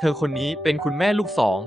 เธอคนนี้เป็นคุณแม่ลูกสอง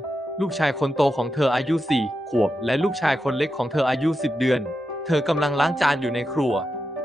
ลูกชายคนโตของเธออายุ 4 ขวบ และลูกชายคนเล็กของเธออายุ 10 เดือน เธอกำลังล้างจานอยู่ในครัว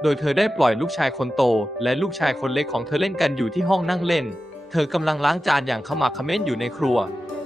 โดยเธอได้ปล่อยลูกชายคนโต และลูกชายคนเล็กของเธอเล่นกันอยู่ที่ห้องนั่งเล่น เธอกำลังล้างจานอย่างขมักเขม้นอยู่ในครัว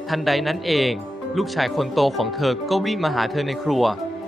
ทันใดนั้นเอง ลูกชายคนโตของเธอก็วิ่งมาหาเธอในครัว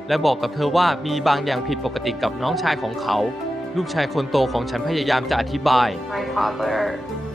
และบอกกับเธอว่ามีบางอย่างผิดปกติกับน้องชายของเขา ลูกชายคนโตของฉันพยายามจะอธิบาย My toddler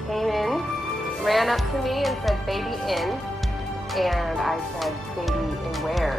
came in, ran up to me and said, baby in. And I said, baby in where?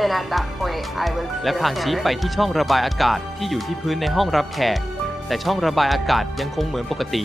And at that point, I was และพางชี้ไปที่ช่องระบายอากาศที่อยู่ที่พื้นในห้องรับแขก แต่ช่องระบายอากาศยังคงเหมือนปกติ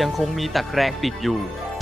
ยังคงมีตะแกรงปิดอยู่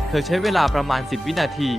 เธอใช้เวลาประมาณ 10 วินาที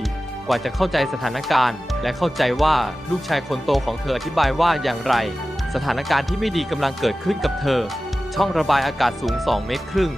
กว่าจะเข้าใจสถานการณ์ และเข้าใจว่าลูกชายคนโตของเธออธิบายว่าอย่างไร สถานการณ์ที่ไม่ดีกำลังเกิดขึ้นกับเธอ ช่องระบายอากาศสูง 2 เมตรครึ่ง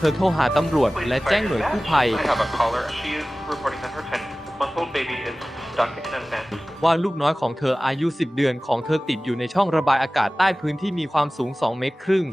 เธอโทรหาตำรวจและแจ้งหน่วยกู้ภัย I have a caller. She is reporting that her 10 month old baby is stuck in a vent. ว่าลูกน้อยของเธออายุ 10 เดือนของเธอติดอยู่ในช่องระบายอากาศใต้พื้นที่มีความสูง 2 เมตรครึ่ง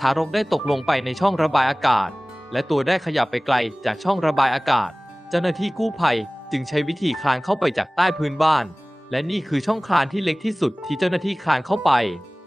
ทารกได้ตกลงไปในช่องระบายอากาศ และตัวได้ขยับไปไกลจากช่องระบายอากาศ เจ้าหน้าที่กู้ภัยจึงใช้วิธีคลานเข้าไปจากใต้พื้นบ้าน และนี่คือช่องคลานที่เล็กที่สุดที่เจ้าหน้าที่คลานเข้าไป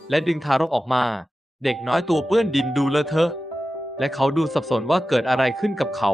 และดึงทารกออกมา เด็กน้อยตัวเปื้อนดินดูเลอะเทอะ และเขาดูสับสนว่าเกิดอะไรขึ้นกับเขา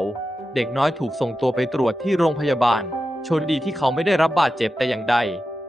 เด็กน้อยถูกส่งตัวไปตรวจที่โรงพยาบาล โชคดีที่เขาไม่ได้รับบาดเจ็บแต่อย่างใด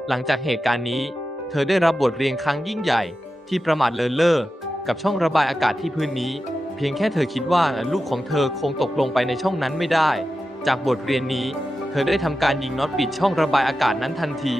หลังจากเหตุการณ์นี้ เธอได้รับบทเรียนครั้งยิ่งใหญ่ ที่ประมาทเลินเล่อกับช่องระบายอากาศที่พื้นนี้ เพียงแค่เธอคิดว่าลูกของเธอคงตกลงไปในช่องนั้นไม่ได้ จากบทเรียนนี้ เธอได้ทำการยิงน็อตปิดช่องระบายอากาศนั้นทันที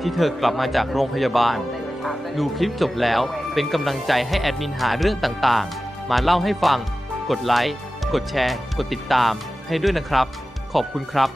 ที่เธอกลับมาจากโรงพยาบาล ดูคลิปจบแล้วเป็นกำลังใจให้แอดมินหาเรื่องต่างๆ มาเล่าให้ฟัง กดไลค์ กดแชร์ กดติดตามให้ด้วยนะครับ ขอบคุณครับ